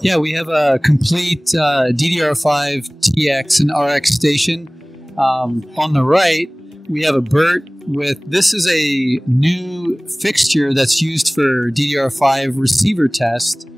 Yeah, we have a complete uh, DDR5 TX and RX station. Um, on the right, we have a BERT with this is a new fixture that's used for DDR5 receiver test.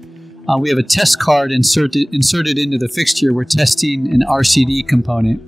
Uh, we have a test card inserted inserted into the fixture. We're testing an RCD component.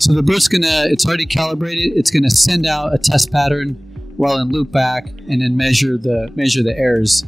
So the BERT's gonna it's already calibrated. It's gonna send out a test pattern while in loopback and then measure the measure the errors.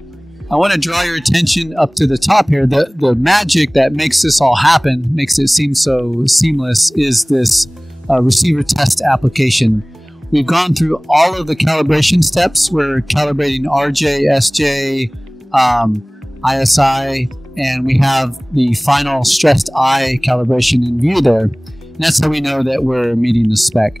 I want to draw your attention up to the top here. The the magic that makes this all happen, makes it seem so seamless, is this uh, receiver test application. We've gone through all of the calibration steps. We're calibrating RJ, SJ, um, ISI, and we have the final stressed eye calibration in view there. And that's how we know that we're meeting the spec.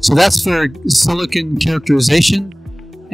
So that's for silicon characterization.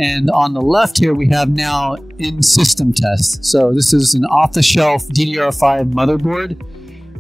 And on the left here, we have now in-system test. So this is an off-the-shelf DDR5 motherboard.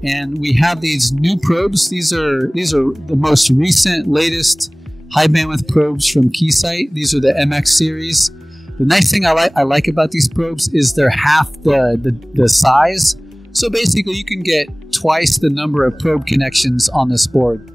And we have these new probes. These are these are the most recent, latest high bandwidth probes from Keysight. These are the MX series. The nice thing I like I like about these probes is they're half the, the, the size. So basically you can get twice the number of probe connections on this board.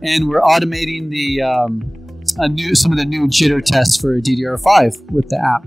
And we're automating the um, a new some of the new jitter tests for DDR5 with the app.